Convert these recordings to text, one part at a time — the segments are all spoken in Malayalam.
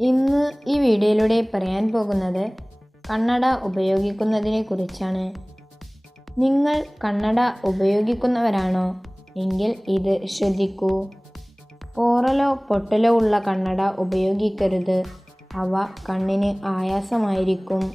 ഇന്ന് ഈ വീഡിയോയിലൂടെ പറയാൻ പോകുന്നത് കണ്ണട ഉപയോഗിക്കുന്നതിനെ കുറിച്ചാണ്. നിങ്ങൾ കണ്ണട ഉപയോഗിക്കുന്നവരാണോ? എങ്കിൽ ഇത് ശ്രദ്ധിക്കൂ. പോറലോ പൊട്ടലോ ഉള്ള കണ്ണട ഉപയോഗിക്കരുത്. അവ കണ്ണിന് ആയാസമായിരിക്കും.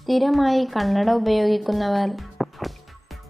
സ്ഥിരമായി കണ്ണട ഉപയോഗിക്കുന്നവർ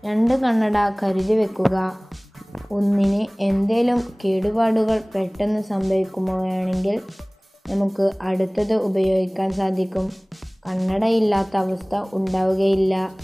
രണ്ട് കണ്ണട കരുതി വെക്കുക. ഒന്നിന് എന്തേലും കേടുപാടുകൾ പെട്ടെന്ന് സംഭവിക്കുകയാണെങ്കിൽ നമുക്ക് അടുത്തത് ഉപയോഗിക്കാൻ സാധിക്കും. കണ്ണടയില്ലാത്ത അവസ്ഥ ഉണ്ടാവുകയില്ല.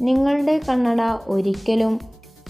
നിങ്ങളുടെ കണ്ണട ഒരിക്കലും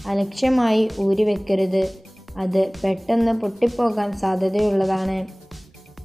അലക്ഷ്യമായി ഊരി വെക്കരുത് അത് പെട്ടെന്ന് പൊട്ടിപ്പോകാൻ സാധ്യതയുള്ളതാണ്.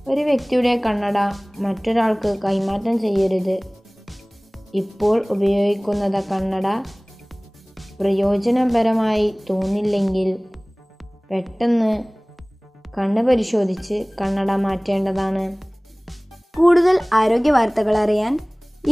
ഒരു വ്യക്തിയുടെ കണ്ണട മറ്റൊരാൾക്ക് കൈമാറ്റം ചെയ്യരുത്. ഇപ്പോൾ ഉപയോഗിക്കുന്നത് കണ്ണട പ്രയോജനപരമായി തോന്നില്ലെങ്കിൽ പെട്ടെന്ന് കണ്ണ് പരിശോധിച്ച് കണ്ണട മാറ്റേണ്ടതാണ്. കൂടുതൽ ആരോഗ്യ വാർത്തകൾ അറിയാൻ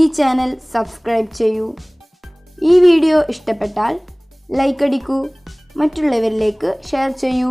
ഈ ചാനൽ സബ്സ്ക്രൈബ് ചെയ്യൂ. ഈ വീഡിയോ ഇഷ്ടപ്പെട്ടാൽ ലൈക്ക് അടിക്കൂ. മറ്റുള്ളവരിലേക്ക് ഷെയർ ചെയ്യൂ.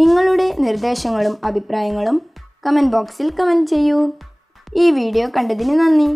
നിങ്ങളുടെ നിർദ്ദേശങ്ങളും അഭിപ്രായങ്ങളും കമന്റ് ബോക്സിൽ കമന്റ് ചെയ്യൂ. ഈ വീഡിയോ കണ്ടതിന് നന്ദി.